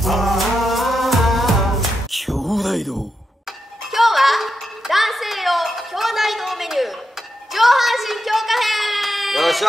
兄弟道今日は男性用兄弟道メニュー上半身強化編。よっしゃ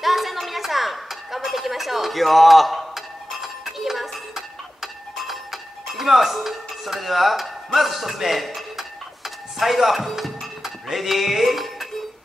男性の皆さん頑張っていきましょう。ーいくよいきます。いきます。それではまず一つ目。サイドアップ。レディ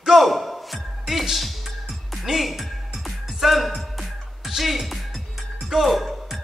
ーゴー。123456789101112オッケ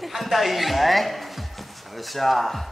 ー反対。はい。よっしゃ。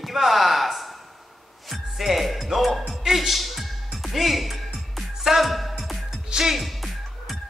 いきます。せーの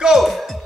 123456789101112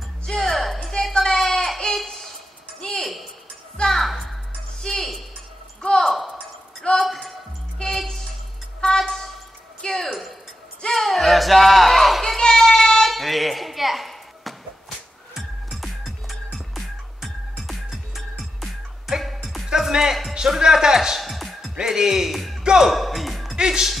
つ目、ショルダータッチ。レディー、ゴー。一、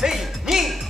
はい、二、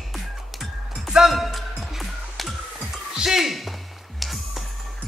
三、四、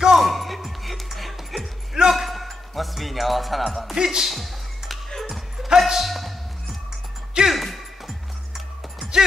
五、六、モスビーに合わさなあかん。ね七、八、九、十、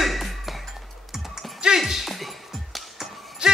十一、十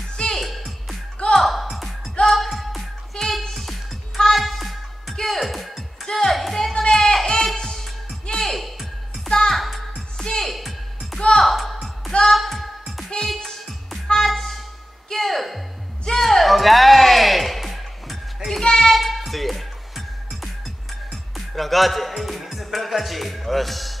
プランカーチはい3つ目プランカーチ。よし。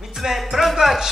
3つ目プランカーチ。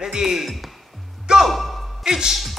レディー!ゴー1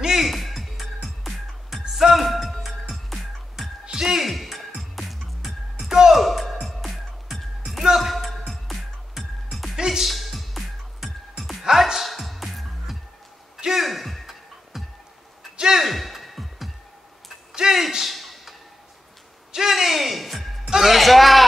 2よっしゃ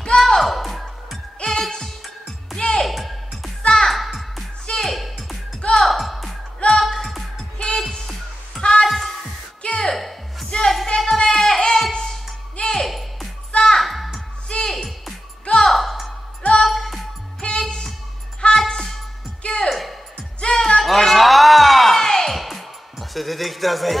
ー汗出てきたぜよ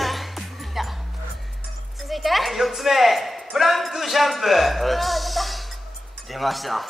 続いて。はい、4つ目。プランクジャンプし出ました。よ。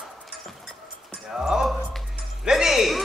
レディー。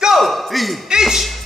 ゴー。1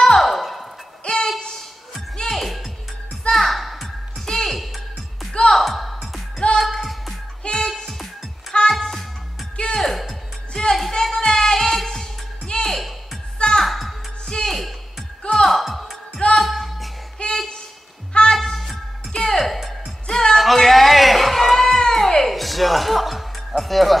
やばい。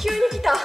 急に来た。は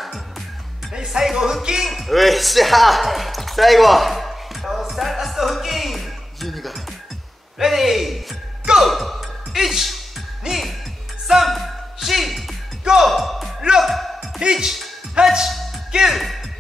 い最後腹筋。うっしゃ最後。スターラスト腹筋。12回。レディーゴー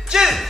12345678910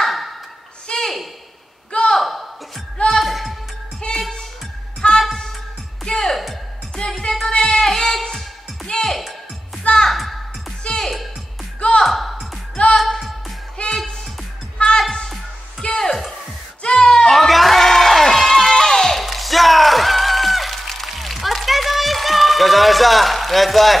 1 2 3ナイスワイ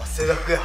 汗だくや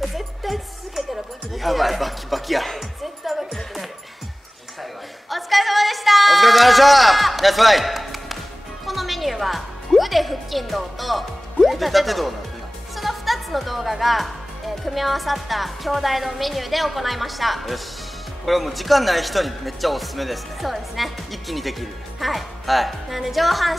絶対続けたらバキバキやばいバキバキや。絶対バキバキなる。お疲れ様でしお疲れ様でした。ナイスワイた。このメニューは腕腹筋道と腕腕立て道立て道なんだその2つの動画が、えー組み合わさった兄弟丼メニューで行いました。よし。これはもう時間ない人にめっちゃおすすめですね。そうですね。一気にできる。はい。はい。なので上半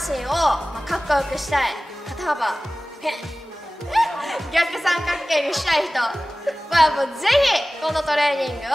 身を、まあ、かっこよくしたい。肩幅逆三角形にしたい人はもうぜひこのトレーニングを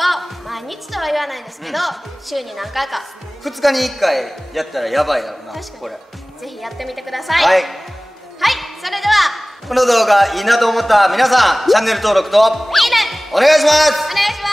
毎日とは言わないですけど、週に何回か。2日に1回やったらやばいやろな確かに。これ。ぜひやってみてください。はい。はいそれでは。この動画いいなと思った皆さんチャンネル登録と。いいね。お願いします。お願いします。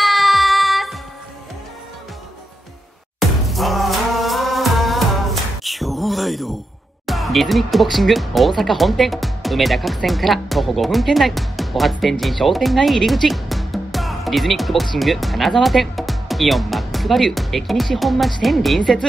兄弟道リズミックボクシング大阪本店梅田各線から徒歩5分圏内小発天神商店街入り口。リズミックボクシング金沢店イオンマックスバリュー駅西本町店隣接。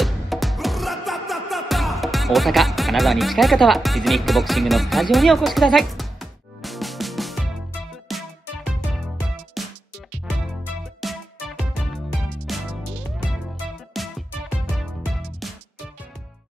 大阪金沢に近い方はリズミックボクシングのスタジオにお越しください。